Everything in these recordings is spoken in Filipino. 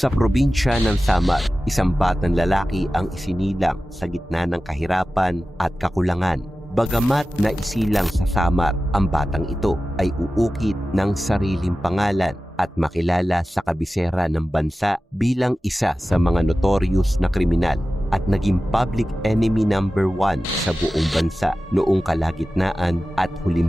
Sa probinsya ng Samar, isang batang lalaki ang isinilang sa gitna ng kahirapan at kakulangan. Bagamat na isilang sa Samar, ang batang ito ay uukit ng sariling pangalan at makilala sa kabisera ng bansa bilang isa sa mga notorious na kriminal at naging public enemy number one sa buong bansa noong kalagitnaan at huling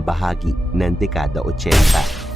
bahagi ng dekada 80.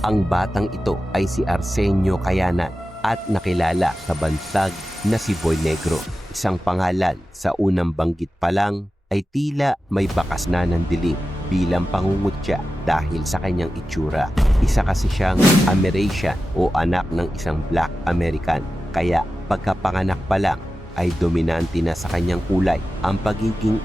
Ang batang ito ay si Arsenio Cayanan at nakilala sa bansag na si Boy Negro. Isang pangalan sa unang banggit pa lang ay tila may bakas na ng dilim bilang pangungutya dahil sa kanyang itsura. Isa kasi siyang Amerasian o anak ng isang Black American. Kaya pagkapanganak pa lang ay dominante na sa kanyang kulay ang pagiging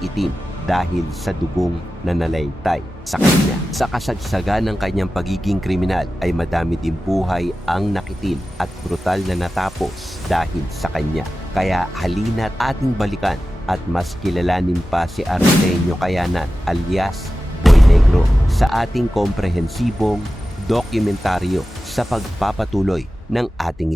itim dahil sa dugong na nalaytay sa kanya. Sa kasagsagan ng kanyang pagiging kriminal ay madami din buhay ang nakitil at brutal na natapos dahil sa kanya. Kaya halina't ating balikan at mas kilalanin pa si Arsenio Cayanan alias Boy Negro sa ating komprehensibong dokumentaryo sa pagpapatuloy ng ating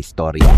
istorya.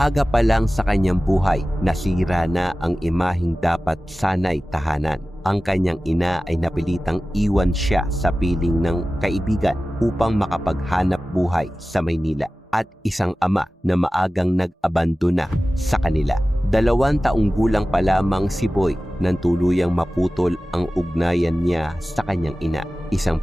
Maaga pa lang sa kanyang buhay, nasira na ang imaheng dapat sanay tahanan. Ang kanyang ina ay napilitang iwan siya sa piling ng kaibigan upang makapaghanap buhay sa Maynila at isang ama na maagang nag-abandona sa kanila. Dalawang taong gulang pa lamang si Boy nang tuluyang maputol ang ugnayan niya sa kanyang ina. Isang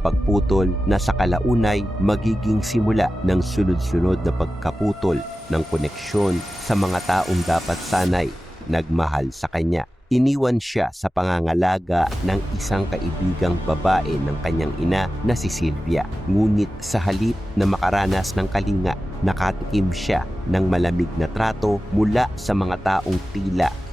pagputol na sa kalaunay magiging simula ng sunod-sunod na pagkaputol ng koneksyon sa mga taong dapat sanay nagmahal sa kanya. Iniwan siya sa pangangalaga ng isang kaibigang babae ng kanyang ina na si Sylvia. Ngunit sa halip na makaranas ng kalinga, nakatikim siya ng malamig na trato mula sa mga taong tila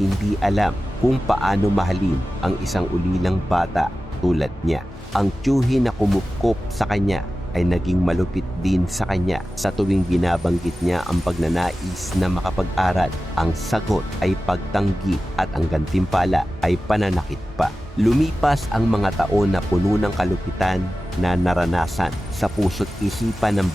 hindi alam kung paano mahalin ang isang ulilang bata tulad niya. Ang tiyuhi na kumupkop sa kanya ay naging malupit din sa kanya sa tuwing binabanggit niya ang pagnanais na makapag-aral. Ang sagot ay pagtanggi at ang gantimpala ay pananakit pa. Lumipas ang mga taon na puno ng kalupitan na naranasan sa puso't isipan ng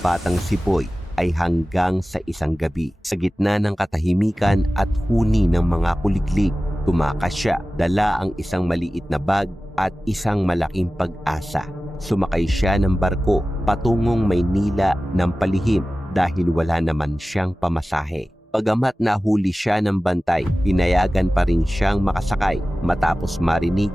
batang si Boy ay hanggang sa isang gabi. Sa gitna ng katahimikan at huni ng mga kuliglig, tumakas siya. Dala ang isang maliit na bag at isang malaking pag-asa. Sumakay siya ng barko patungong Maynila ng palihim dahil wala naman siyang pamasahe. Pagamat nahuli siya ng bantay, pinayagan pa rin siyang makasakay matapos marinig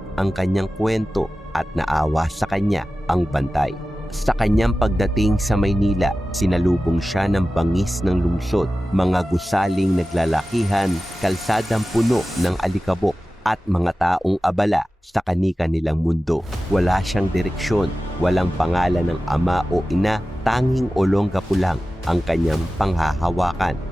ang kanyang kwento at naawa sa kanya ang bantay. Sa kanyang pagdating sa Maynila, sinalubong siya ng bangis ng lungsod, mga gusaling naglalakihan, kalsadang puno ng alikabok at mga taong abala sa kanika nilang mundo. Wala siyang direksyon, walang pangalan ng ama o ina, tanging Olongapo lang ang kanyang panghahawakan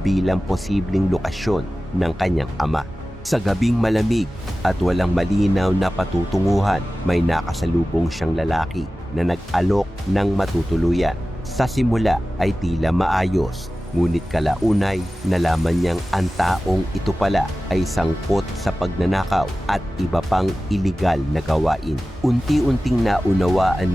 bilang posibleng lokasyon ng kanyang ama. Sa gabing malamig at walang malinaw na patutunguhan, may nakasalubong siyang lalaki na nag-alok ng matutuluyan. Sa simula ay tila maayos, ngunit kalaunay nalaman niyang ang taong ito pala ay sangkot sa pagnanakaw at iba pang iligal na gawain. Unti-unting naunawaan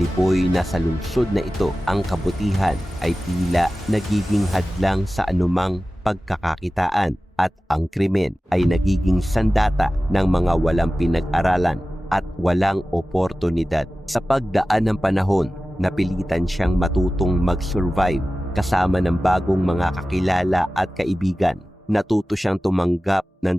ni Boy na sa lungsod na ito ang kabutihan ay tila nagiging hadlang sa anumang pagkakakitaan at ang krimen ay nagiging sandata ng mga walang pinag-aralan at walang oportunidad. Sa pagdaan ng panahon, napilitan siyang matutong mag-survive kasama ng bagong mga kakilala at kaibigan. Natuto siyang tumanggap ng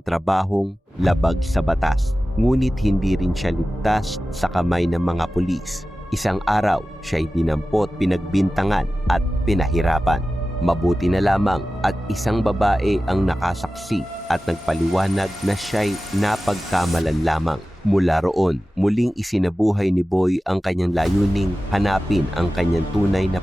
trabahong labag sa batas. Ngunit hindi rin siya ligtas sa kamay ng mga pulis. Isang araw, siya'y dinampot, pinagbintangan at pinahirapan. Mabuti na lamang at isang babae ang nakasaksi at nagpaliwanag na siya'y napagkamalan lamang. Mula roon, muling isinabuhay ni Boy ang kanyang layuning hanapin ang kanyang tunay na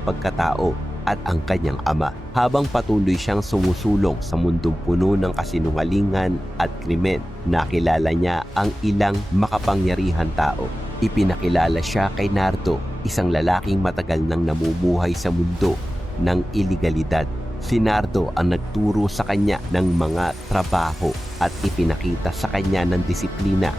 pagkatao at ang kanyang ama. Habang patuloy siyang sumusulong sa mundong puno ng kasinungalingan at krimen, nakilala niya ang ilang makapangyarihan tao. Ipinakilala siya kay Nardo, isang lalaking matagal nang namumuhay sa mundo ng iligalidad. Si Nardo ang nagturo sa kanya ng mga trabaho at ipinakita sa kanya ng disiplina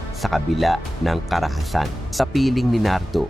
sa kabila ng karahasan. Sa piling ni Nardo,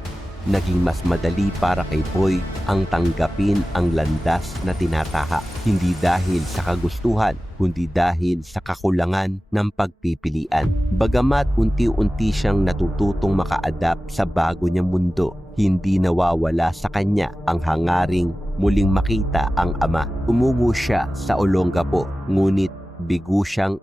naging mas madali para kay Boy ang tanggapin ang landas na tinataha. Hindi dahil sa kagustuhan, kundi dahil sa kakulangan ng pagpipilian. Bagamat unti-unti siyang natututong maka-adapt sa bago niyang mundo, hindi nawawala sa kanya ang hangaring muling makita ang ama. Umungo siya sa Olongapo, ngunit bigo siyang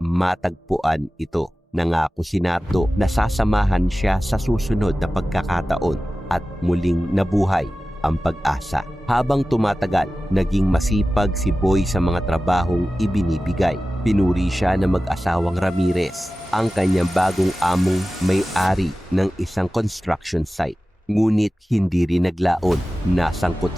matagpuan ito. Nangako si Nardo na sasamahan siya sa susunod na pagkakataon at muling nabuhay ang pag-asa. Habang tumatagal, naging masipag si Boy sa mga trabahong ibinibigay. Pinuri siya ng mag-asawang Ramirez, ang kanyang bagong among may-ari ng isang construction site. Ngunit hindi rin naglaon. Nasangkot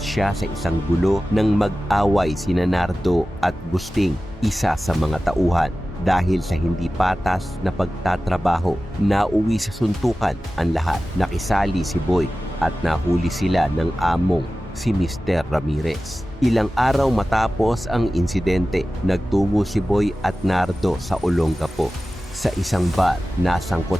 siya sa isang gulo ng mag-away si Nardo at Gusting, isa sa mga tauhan. Dahil sa hindi patas na pagtatrabaho, nauwi sa suntukan ang lahat. Nakisali si Boy at nahuli sila ng among si Mr. Ramirez. Ilang araw matapos ang insidente, nagtungo si Boy at Nardo sa Olongapo. Sa isang bar, nasangkot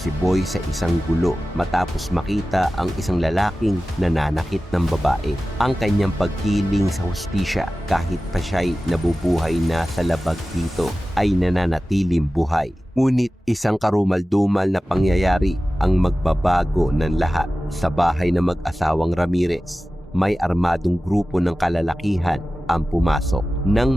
si Boy sa isang gulo matapos makita ang isang lalaking nananakit ng babae. Ang kanyang pagkiling sa hustisya kahit pa siya'y nabubuhay na sa labag dito ay nananatiling buhay. Ngunit isang karumal-dumal na pangyayari ang magbabago ng lahat sa bahay ng mag-asawang Ramirez. May armadong grupo ng kalalakihan ang pumasok. Nang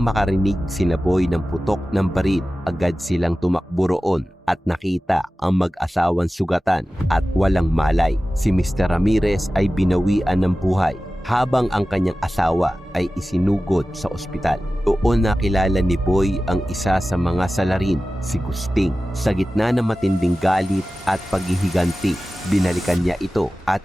makarinig sina Boy ng putok ng baril, agad silang tumakbo roon at nakita ang mag-asawang sugatan at walang malay. Si Mr. Ramirez ay binawian ng buhay habang ang kanyang asawa ay isinugod sa ospital. Doon nakilala ni Boy ang isa sa mga salarin, si Gusting. Sa gitna ng matinding galit at paghihiganti, binalikan niya ito at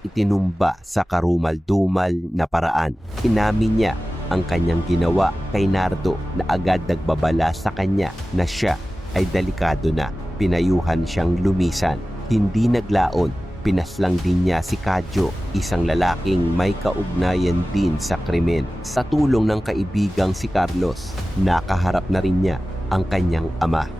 itinumba sa karumal-dumal na paraan. Inamin niya ang kanyang ginawa kay Nardo na agad nagbabala sa kanya na siya ay delikado na. Pinayuhan siyang lumisan. Hindi naglaon pinaslang din niya si Kadyo, isang lalaking may kaugnayan din sa krimen. Sa tulong ng kaibigang si Carlos, nakaharap na rin niya ang kanyang ama.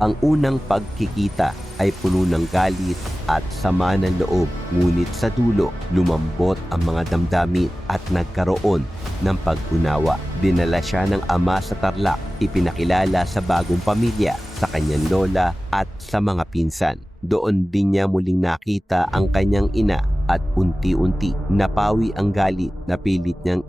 Ang unang pagkikita ay puno ng galit at sama ng loob, ngunit sa dulo lumambot ang mga damdamin at nagkaroon ng pag-unawa. Dinala siya ng ama sa Tarlac, ipinakilala sa bagong pamilya, sa kanyang lola at sa mga pinsan. Doon din niya muling nakita ang kanyang ina at unti-unti napawi ang galit na pilit niyang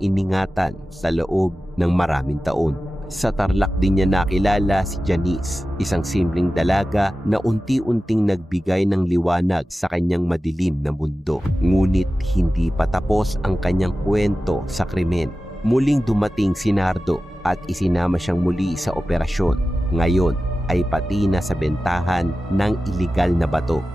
iningatan sa loob ng maraming taon. Sa Tarlac din niya nakilala si Janice, isang simpleng dalaga na unti-unting nagbigay ng liwanag sa kanyang madilim na mundo. Ngunit hindi pa tapos ang kanyang kwento sa krimen. Muling dumating si Nardo at isinama siyang muli sa operasyon. Ngayon, ay pati na sa bentahan ng iligal na bato.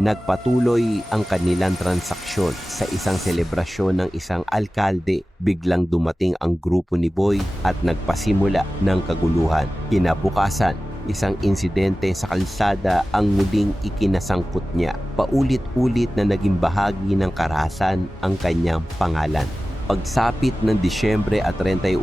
Nagpatuloy ang kanilang transaksyon sa isang selebrasyon ng isang alkalde. Biglang dumating ang grupo ni Boy at nagpasimula ng kaguluhan. Kinabukasan, isang insidente sa kalsada ang muling ikinasangkot niya. Paulit-ulit na naging bahagi ng karahasan ang kanyang pangalan. Pagsapit ng Disyembre at 31,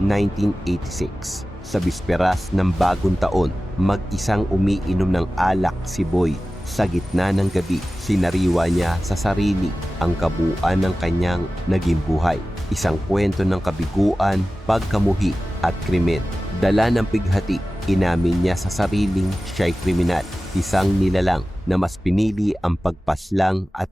1986, sa bisperas ng bagong taon, mag-isang umiinom ng alak si Boy. Sa gitna ng gabi, sinariwa niya sa sarili ang kabuuan ng kanyang naging buhay. Isang kwento ng kabiguan, pagkamuhi at krimen. Dala ng pighati, inamin niya sa sariling siya'y kriminal. Isang nilalang na mas pinili ang pagpaslang at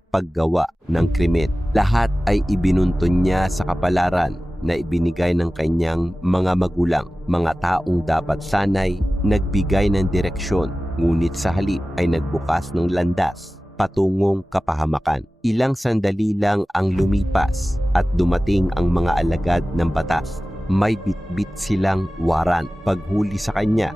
paggawa ng krimen. Lahat ay ibinunton niya sa kapalaran na ibinigay ng kanyang mga magulang, mga taong dapat sanay nagbigay ng direksyon, ngunit sa halip ay nagbukas ng landas patungong kapahamakan. Ilang sandali lang ang lumipas at dumating ang mga alagad ng batas. May bitbit silang waran paghuli sa kanya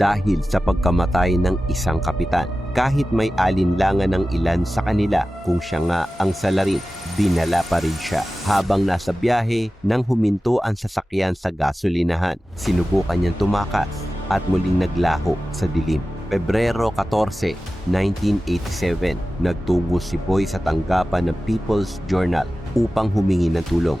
dahil sa pagkamatay ng isang kapitan. Kahit may alinlangan ng ilan sa kanila kung siya nga ang salarin, dinala pa rin siya. Habang nasa biyahe, nang huminto ang sasakyan sa gasolinahan, sinubukan niyang tumakas at muling naglaho sa dilim. Pebrero 14, 1987, nagtungo si Boy sa tanggapan ng People's Journal upang humingi ng tulong.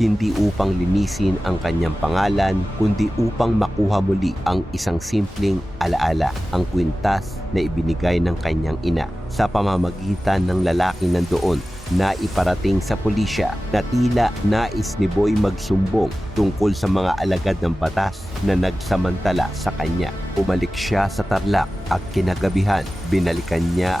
hindi upang linisin ang kanyang pangalan, kundi upang makuha muli ang isang simpleng alaala, ang kwintas na ibinigay ng kanyang ina sa pamamagitan ng lalaki nandoon na iparating sa pulisya na tila nais ni Boy magsumbong tungkol sa mga alagad ng batas na nagsamantala sa kanya. Umalik siya sa tarlak at kinagabihan, binalikan niya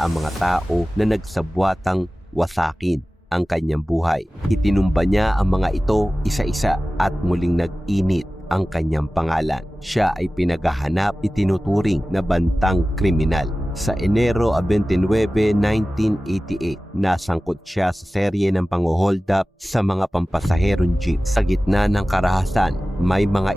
ang mga tao na nagsabwatang wasakin ang kanyang buhay. Itinumba niya ang mga ito isa-isa at muling nag-init ang kanyang pangalan. Siya ay pinagahanap itinuturing na bantang kriminal. Sa Enero 29, 1988, nasangkot siya sa serye ng pang-hold up sa mga pampasaherong jeep. Sa gitna ng karahasan, may mga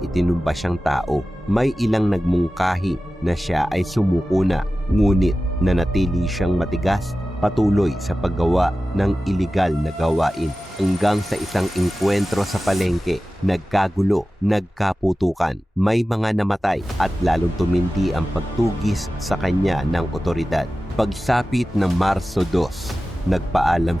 itinumba siyang tao. May ilang nagmungkahi na siya ay sumuko na, ngunit nanatili siyang matigas patuloy sa paggawa ng iligal na gawain hanggang sa isang inkwentro sa palengke, nagkagulo, nagkaputukan, may mga namatay at lalong tumindi ang pagtugis sa kanya ng otoridad. Pagsapit ng Marso 2, nagpaalam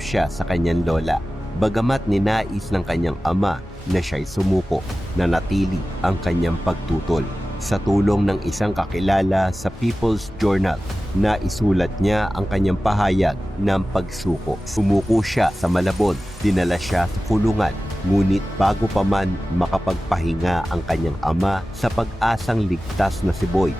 siya sa kanyang lola. Bagamat ninais ng kanyang ama na siya'y sumuko, nanatili ang kanyang pagtutol sa tulong ng isang kakilala sa People's Journal na isulat niya ang kanyang pahayag ng pagsuko. Sumuko siya sa Malabon, dinala siya sa kulungan, ngunit bago pa man makapagpahinga ang kanyang ama sa pag-asang ligtas na si Boy,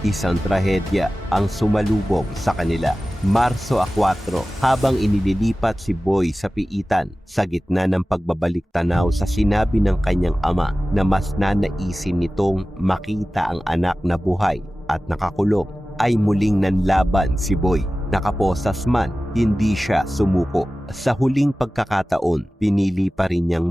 isang trahedya ang sumalubong sa kanila. Marso 4, habang inililipat si Boy sa piitan sa gitna ng pagbabalik tanaw sa sinabi ng kanyang ama na mas nanaisin nitong makita ang anak na buhay at nakakulong ay muling nanlaban si Boy. Nakaposas man, hindi siya sumuko. Sa huling pagkakataon, pinili pa rin niyang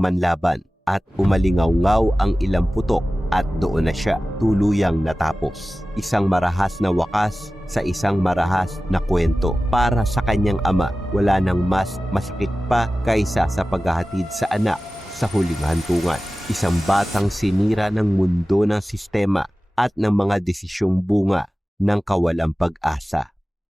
manlaban at umalingaw-ngaw ang ilang putok at doon na siya tuluyang natapos. Isang marahas na wakas sa isang marahas na kwento. Para sa kanyang ama, wala nang mas masakit pa kaysa sa paghahatid sa anak sa huling hantungan. Isang batang sinira ng mundo ng sistema at ng mga desisyong bunga ng kawalang pag-asa.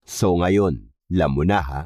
So ngayon, alam mo na ha,